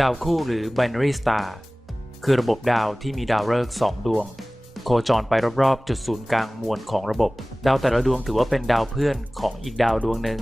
ดาวคู่หรือ binary star คือระบบดาวที่มีดาวฤกษ์2ดวง โคจรไปรอบๆ จุดศูนย์กลางมวลของระบบ ดาวแต่ละดวงถือว่าเป็นดาวเพื่อนของอีกดาวดวงหนึ่ง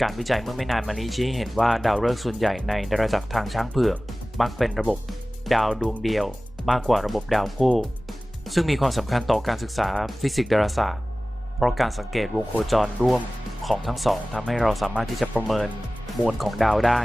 การวิจัยเมื่อไม่นานมานี้ชี้เห็นว่าดาวฤกษ์ส่วนใหญ่ในดาราจักรทางช้างเผือกมักเป็นระบบดาวดวงเดียวมากกว่าระบบดาวคู่ ซึ่งมีความสำคัญต่อการศึกษาฟิสิกส์ดาราศาสตร์ เพราะการสังเกตวงโคจรร่วมของทั้งสองทำให้เราสามารถที่จะประเมินมวลของดาวได้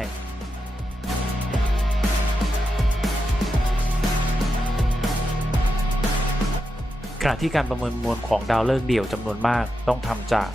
ขณะที่การประเมินมวลของดาวฤกษ์เดี่ยวจำนวนมากต้องทำจาก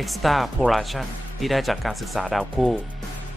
extrapolation ที่ได้จากการศึกษาดาวคู่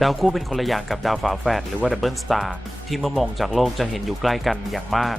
ดาวคู่เป็นคนละอย่างกับดาวฝาแฝดหรือว่า double star ที่เมื่อมองจากโลกจะเห็นอยู่ใกล้กันอย่างมาก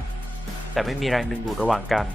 แต่ไม่มีแรงดึงดูดระหว่างกัน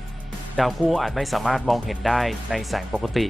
ดาวคู่อาจไม่สามารถมองเห็นได้ในแสงปกติ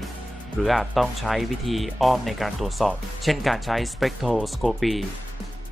หรืออาจต้องใช้วิธีอ้อมในการตรวจสอบ เช่นการใช้ spectroscopy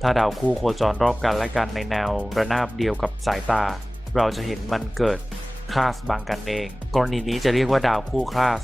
ถ้าดาวคู่โคจรรอบกันและกันในแนวระนาบเดียวกับสายตา เราจะเห็นมันเกิด คลาสบางกันเอง กรณีนี้จะเรียกว่าดาวคู่คลาส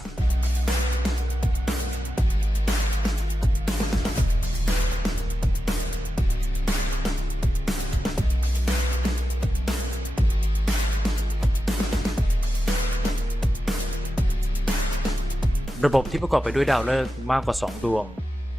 ระบบที่ประกอบไปด้วยดาวฤกษ์มากกว่า 2 ดวง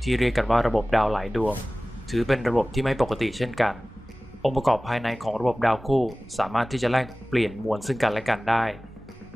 ที่เรียกกันว่าระบบดาวหลายดวง ถือเป็นระบบที่ไม่ปกติเช่นกัน องค์ประกอบภายในของระบบดาวคู่ สามารถที่จะแลกเปลี่ยนมวลซึ่งกันและกันได้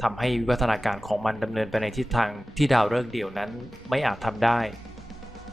ทำให้วิวัฒนาการของมันดำเนินไปในทิศทางที่ดาวฤกษ์เดี่ยวนั้นไม่อาจทำได้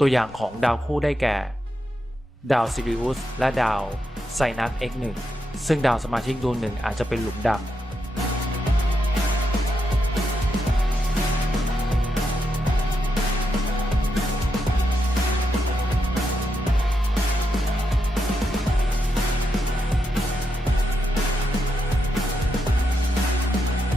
ตัวอย่างของดาวคู่ได้แก่ ดาวซิริอุสและดาวไซนัส X1 ซึ่งดาวสมาชิกดวงหนึ่งอาจจะเป็นหลุมดำ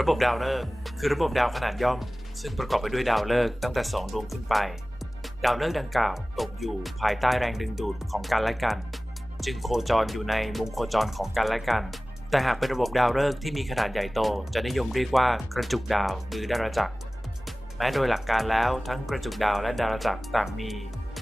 ระบบดาวฤกษ์คือระบบดาวขนาดย่อม ซึ่งประกอบไปด้วยดาวฤกษ์ตั้งแต่ 2 ดวงขึ้นไป ดาวฤกษ์ดังกล่าวตกอยู่ภายใต้แรงดึงดูดของกันและกัน จึงโคจรอยู่ในวงโคจรของกันและกัน แต่หากเป็นระบบดาวฤกษ์ที่มีขนาดใหญ่โต จะนิยมเรียกว่ากระจุกดาวหรือดาราจักร แม้โดยหลักการแล้วทั้งกระจุกดาวและดาราจักรต่างมี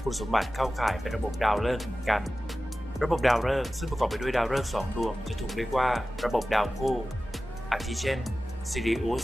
คุณสมบัติเข้าข่ายเป็นระบบดาวฤกษ์เหมือนกันระบบดาวฤกษ์ซึ่งประกอบไปด้วยดาวฤกษ์สองดวงจะถูกเรียกว่าระบบดาวคู่ อาทิเช่น ซิริอุส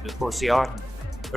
หรือโปรซิออน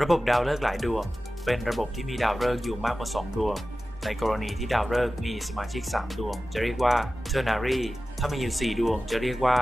ระบบดาวฤกษ์หลายดวง เป็นระบบที่มีดาวฤกษ์อยู่มากกว่า 2 ดวง ในกรณีที่ดาวฤกษ์มีสมาชิก 3 ดวง จะเรียกว่า ternary ถ้ามีอยู่ 4 ดวงจะเรียกว่า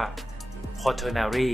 quaternary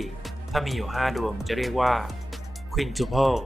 ถ้ามีอยู่ 5 ดวงจะเรียกว่า quintuple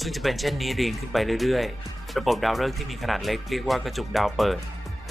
ซึ่งจะเป็นเช่นนี้เรียงขึ้นไปเรื่อยๆ ระบบดาวฤกษ์ที่มีขนาดเล็กเรียกว่ากระจุกดาวเปิด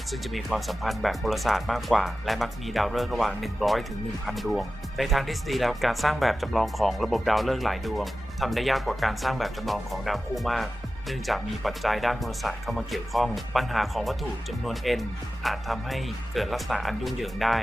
ซึ่งจะมีความสัมพันธ์แบบโหราศาสตร์มากกว่า และมักมีดาวฤกษ์ระหว่าง 100 ถึง 1,000 ดวง ในทางทฤษฎีแล้วการสร้างแบบจำลองของระบบดาวฤกษ์หลายดวงทำได้ยากกว่าการสร้างแบบจำลองของดาวคู่มาก เนื่องจากมีปัจจัยด้านโหราศาสตร์เข้ามาเกี่ยวข้อง ปัญหาของวัตถุจำนวน n อาจทำให้เกิดลักษณะอันยุ่งเหยิงได้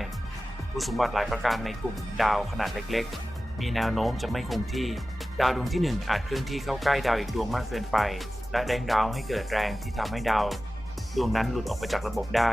คุณสมบัติหลายประการในกลุ่มดาวขนาดเล็กๆ มีแนวโน้มจะไม่คงที่ ดาวดวงที่ 1 อาจเคลื่อนที่เข้าใกล้ดาวอีกดวงมากเกินไป และแรงดาวให้เกิดแรงที่ทำให้ดาว ดวงนั้นหลุดออกไปจากระบบได้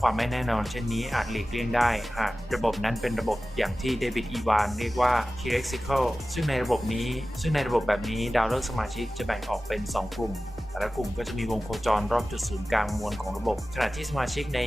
ความไม่แน่นอนเช่นนี้อาจหลีกเลี่ยงได้ หากระบบนั้นเป็นระบบอย่างที่เดวิดอีวานเรียกว่า hierarchical ซึ่งในระบบนี้ ซึ่งในระบบแบบนี้ดาวฤกษ์สมาชิกจะแบ่งออกเป็น 2 กลุ่มแต่ละกลุ่มก็จะมีวงโคจรรอบจุดศูนย์กลางมวลของระบบ ขณะที่สมาชิกใน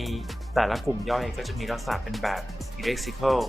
แต่ละกลุ่มย่อยก็จะมีลักษณะเป็นแบบ hierarchical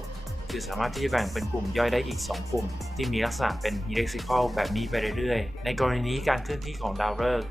คือสามารถที่จะแบ่งเป็นกลุ่มย่อยได้อีก 2 กลุ่ม ที่มีลักษณะเป็น hierarchical แบบนี้ไปเรื่อยๆ ในกรณีนี้การเคลื่อนที่ของดาวฤกษ์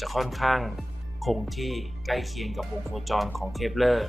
จะค่อนข้าง คงที่ใกล้เคียงกับวงโคจรของเคปเลอร์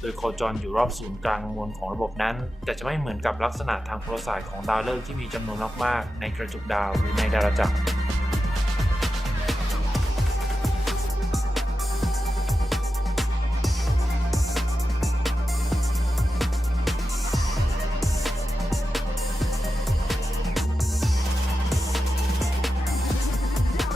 โดยโคจรอยู่รอบศูนย์กลางมวลของระบบนั้น แต่จะไม่เหมือนกับลักษณะทางโหราศาสตร์ของดาวฤกษ์ที่มีจำนวนมากๆในกระจุกดาวหรือในดาราจักร